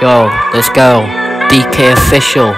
Yo, let's go. DK official.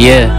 Yeah.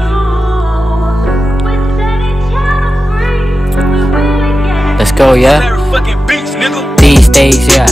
Let's go, yeah. These days, yeah,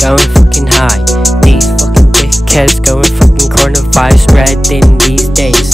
going fucking high. These fucking dickheads going fucking coronavirus spreading these days.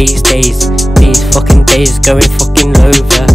These days, these fucking days going fucking over.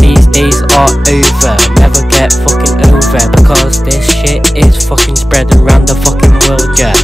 These days are over, never get fucking over because this shit is fucking spreading around the fucking world, yeah.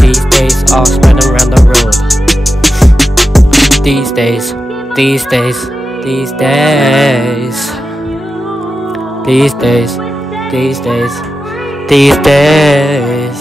These days are spreading around the world. These days, these days, these days, these days, these days, these days,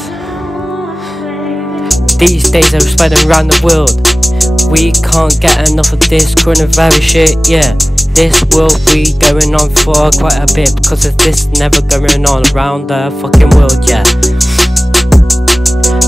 these days are spreading around the world. We can't get enough of this coronavirus shit, yeah. This will be going on for quite a bit because of this never going on around the fucking world, yeah.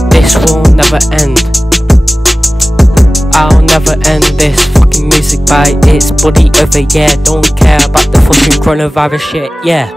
This will never end. I'll never end this fucking music by its body over, yeah. Don't care about the fucking coronavirus shit, yeah.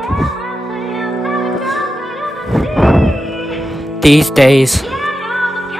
These days,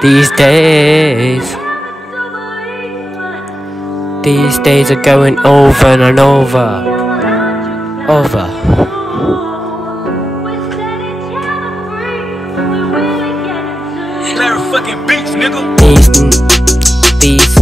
these days, these days are going over and over, over. These, these,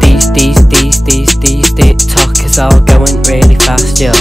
these, these, these, these, these, TikTok is all going really fast, yo.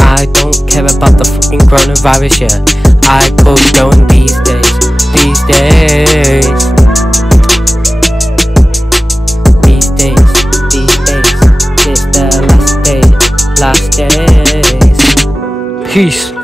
I don't care about the fucking coronavirus, yeah. I go going these days, these days. Days,